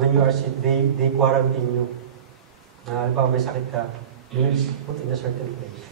when you are sick, they, they quarantine you. Na may sakit ka, you will put in a certain place.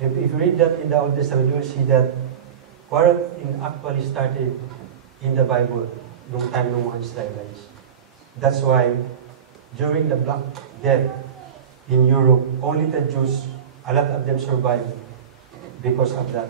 If, if you read that in the Old Testament, you will see that quarantine actually started in the Bible nung time ng mga Israelites. That's why during the Black Death in Europe, only the Jews, a lot of them survived because of that.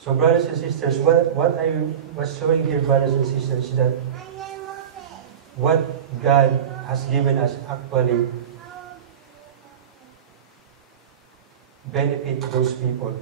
So brothers and sisters, what, what I was showing here, brothers and sisters, is that what God has given us actually benefit those people.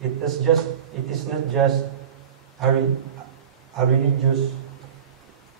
It is just it is not just a, a religious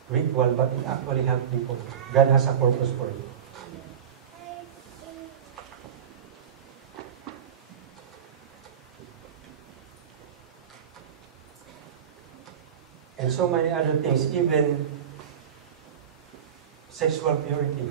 ritual, but it actually helps people. God has a purpose for it. And so many other things, even sexual purity.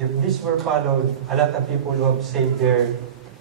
If this were followed, a lot of people would have saved their,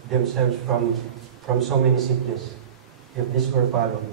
themselves from, from so many sickness. If this were followed.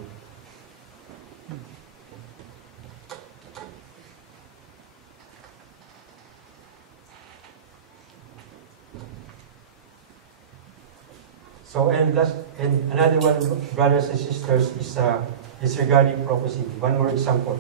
So, and last, and another one, brothers and sisters, is, uh, is regarding prophecy. One more example.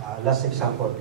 Uh, last example.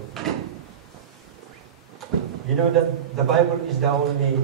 You know that the Bible is the only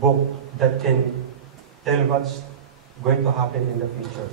book that can tell what's going to happen in the future.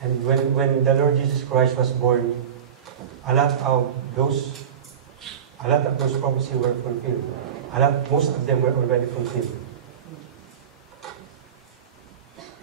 And when, when the Lord Jesus Christ was born, a lot of those, a lot of those prophecies were fulfilled. A lot, most of them were already fulfilled.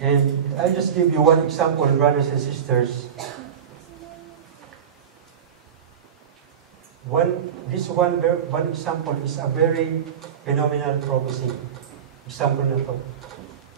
And I'll just give you one example, brothers and sisters. One, this one, one example is a very phenomenal prophecy. Example na to.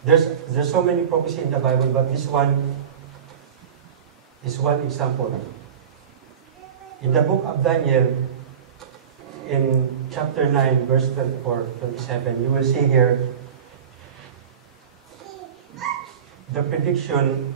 There's, there's so many prophecy in the Bible, but this one is one example. In the book of Daniel, in chapter 9, verse 24, 27, you will see here the prediction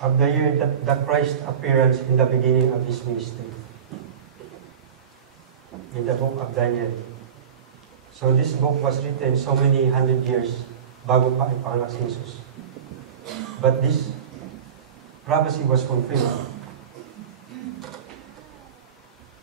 of the year that the Christ appearance in the beginning of his ministry. In the book of Daniel. So this book was written so many hundred years bago pa ipanganak Jesus. But this prophecy was fulfilled.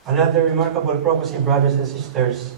Another remarkable prophecy, brothers and sisters,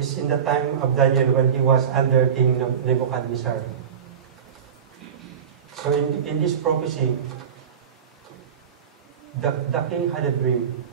is in the time of Daniel when he was under King Nebuchadnezzar. So in, in this prophecy, the, the king had a dream.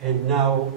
And now,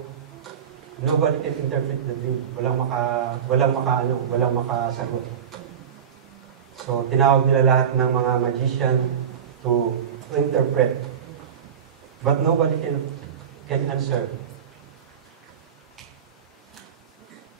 nobody can interpret the dream. Walang maka, walang maka, ano, walang makasagot. So, tinawag nila lahat ng mga magician to, interpret. But nobody can can answer.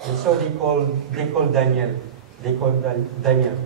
And so they called, they called Daniel. They called Dan- Daniel.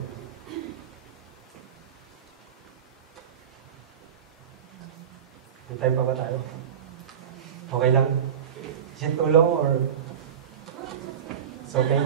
May time pa ba tayo? Okay lang? Is it too long or it's okay?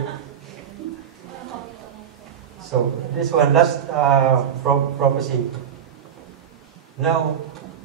So, this one, last uh, pro- prophecy. Now,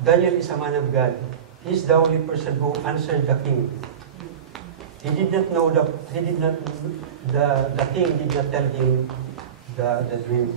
Daniel is a man of God. He's the only person who answered the king. He did not know the he did not the the king did not tell him the the dream.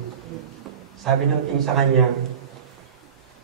Sabi ng king sa kanya,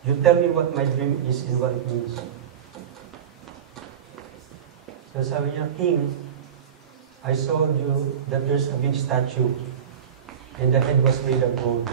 You tell me what my dream is what it means. So sabi niya, King, I saw you that there's a big statue and the head was made of gold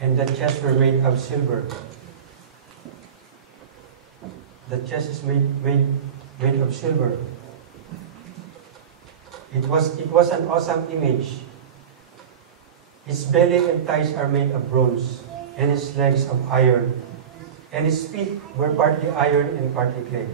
and the chest were made of silver. The chest is made, made, made of silver. It was, it was an awesome image. His belly and thighs are made of bronze, and his legs of iron, and his feet were partly iron and partly clay.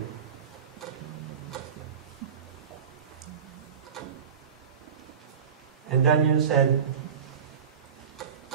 And Daniel said,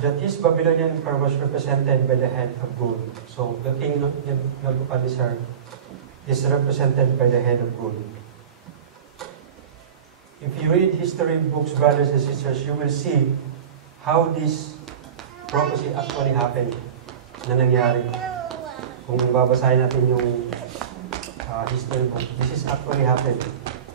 that this Babylonian empire was represented by the head of gold. So the king of Nebuchadnezzar is represented by the head of gold. If you read history books, brothers and sisters, you will see how this prophecy actually happened na nangyari. Kung babasahin natin yung uh, history book, this is actually happened.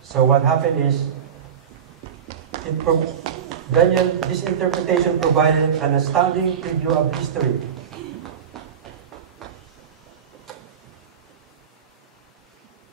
So what happened is, it Daniel, this interpretation provided an astounding preview of history.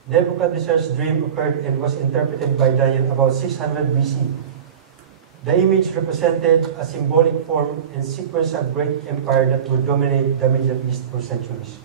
Nebuchadnezzar's dream occurred and was interpreted by Daniel about 600 BC. The image represented a symbolic form and sequence of great empire that would dominate the Middle East for centuries.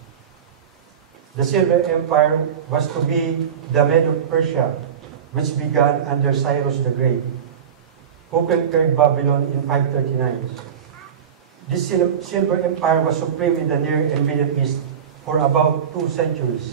The Silver Empire was to be the Medo-Persia, which began under Cyrus the Great, who conquered Babylon in 539. This Silver Empire was supreme in the Near and Middle East for about two centuries.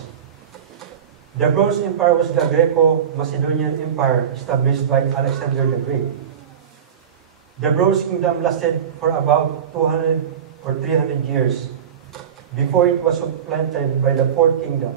The Bronze Empire was the Greco-Macedonian Empire established by Alexander the Great. The Bronze Kingdom lasted for about 200 or 300 years before it was supplanted by the Fourth Kingdom.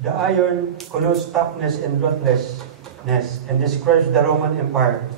The iron connotes toughness and ruthlessness and describes the Roman Empire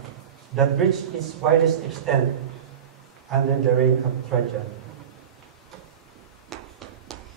that reached its widest extent under the reign of Trajan.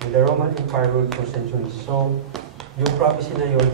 And the Roman Empire ruled for centuries. So, yung prophecy na yun,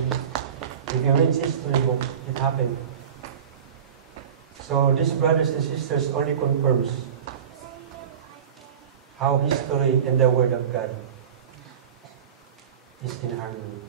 you read history book, it happened. So, these brothers and sisters only confirms how history and the Word of God is in harmony.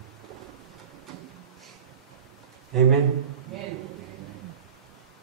Amen? Amen.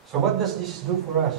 So what does this do for us?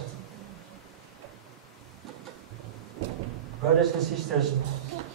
Brothers and sisters,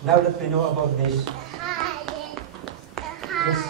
now that we know about this, this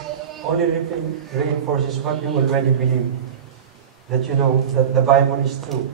only reinforces what you already believe. That you know that the Bible is true.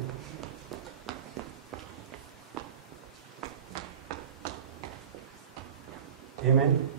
Amen?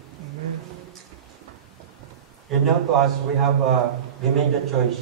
And now to us, we have, uh, we made a choice.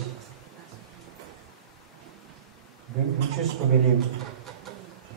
We, we choose to believe.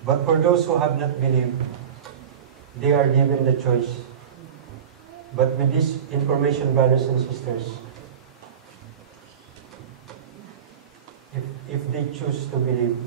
But for those who have not believed, they are given the choice. But with this information, brothers and sisters, if, if they choose to believe,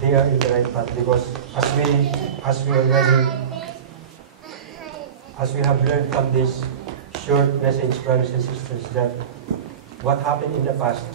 they are in the right path because as we, as we already, as we have learned from this short message, brothers and sisters, that what happened in the past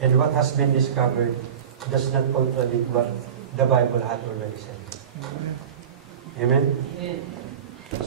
and what has been discovered does not contradict what the Bible had already said. Amen?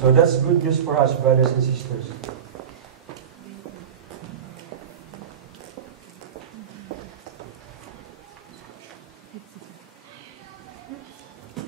So that's good news for us, brothers and sisters.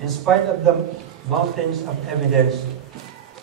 In spite of the mountains of evidence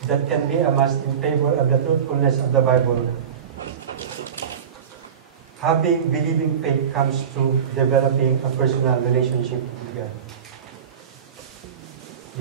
that can be amassed in favor of the truthfulness of the Bible, having believing faith comes through developing a personal relationship with God.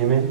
Amen?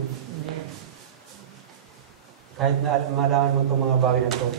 Kahit na alam, malaman mo itong mga bagay na ito,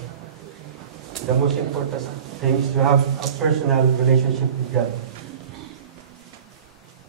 the most important thing is to have a personal relationship with God.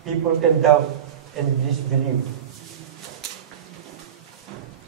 People can doubt and disbelieve.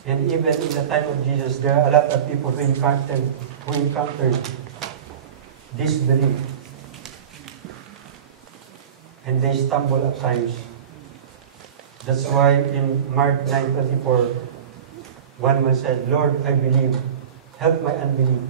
And even in the time of Jesus, there are a lot of people who encountered, who encountered disbelief. And they stumble at times. That's why in Mark 9.24, one man said, Lord, I believe, help my unbelief.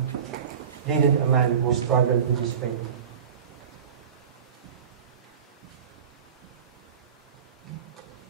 Needed a man who struggled with his faith.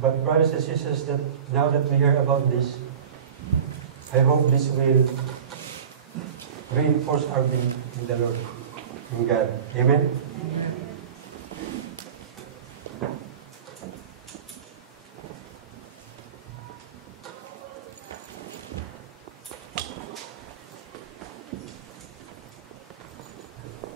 But brothers and sisters, that now that we hear about this, I hope this will reinforce our belief in the Lord, in God. Amen?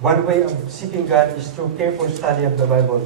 One way of seeking God is through careful study of the Bible.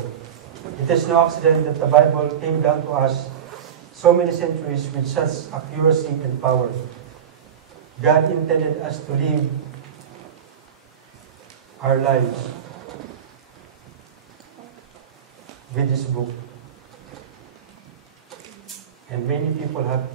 It is no accident that the Bible came down to us so many centuries with such accuracy and power. God intended us to live our lives with this book. And many people have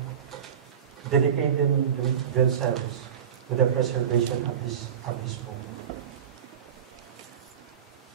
dedicated them- themselves to the preservation of this, of this book.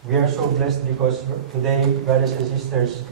We are so blessed because today, brothers and sisters,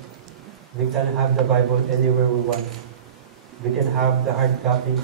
we can have the Bible anywhere we want. We can have the hard copy,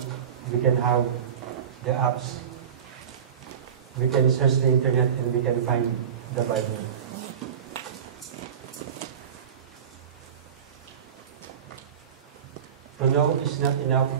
we can have the apps, we can search the internet and we can find the Bible. To know is not enough,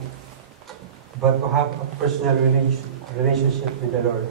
but to have a personal relation, relationship with the Lord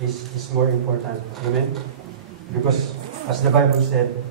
is, is more important. Amen? Because as the Bible said,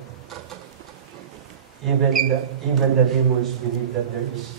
even the, even the demons believe that there is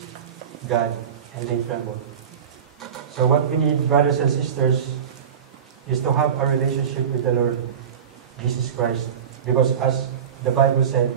God and they tremble. So what we need, brothers and sisters, is to have a relationship with the Lord Jesus Christ. Because as the Bible said,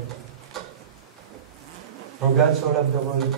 For God so loved the world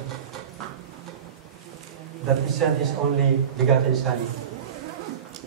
that He sent His only begotten Son,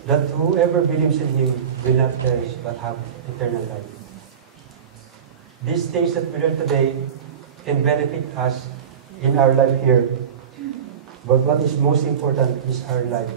that whoever believes in Him will not perish but have eternal life. These things that we learn today can benefit us in our life here. But what is most important is our life,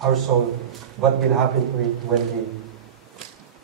our soul. What will happen to it when we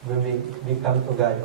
when we, we come to God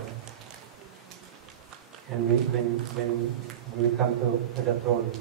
and we, when when we come to, the throne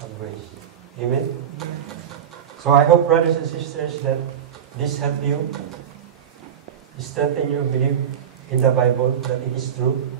of grace. Amen. So I hope, brothers and sisters, that this help you strengthen your belief in the Bible that it is true.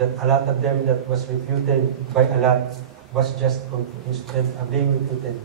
That a lot of them that was refuted by a lot was just con- instead of being refuted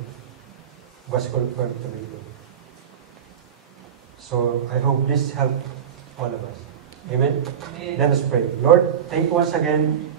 was confirmed to be true. So I hope this helped all of us. Amen. Let us pray. Lord, thank you once again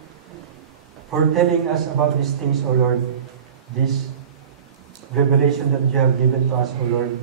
for telling us about these things, O Lord. This revelation that you have given to us, O Lord.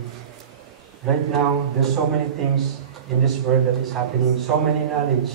Right now, there's so many things in this world that is happening, so many knowledge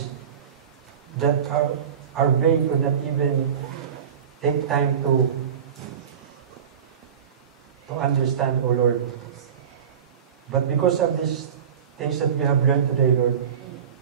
that our, our brain could not even take time to, to understand, O Lord. But because of these things that we have learned today, Lord,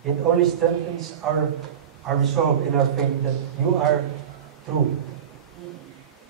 it only strengthens our, our resolve in our faith that you are true.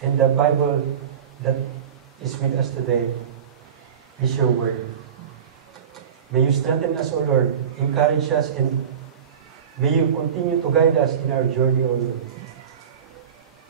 And the Bible that is with us today is your word. May you strengthen us, O Lord, encourage us, and may you continue to guide us in our journey, O Lord.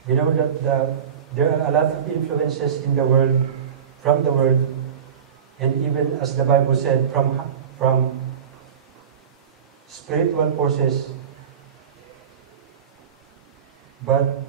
We know that the, there are a lot of influences in the world, from the world, and even as the Bible said, from, from spiritual forces. But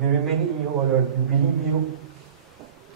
we remain in you, O Lord. We believe you.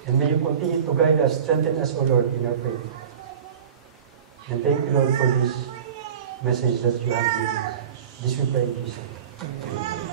And may you continue to guide us, strengthen us, O Lord, in our faith. And thank you, Lord, for this message that you have given. This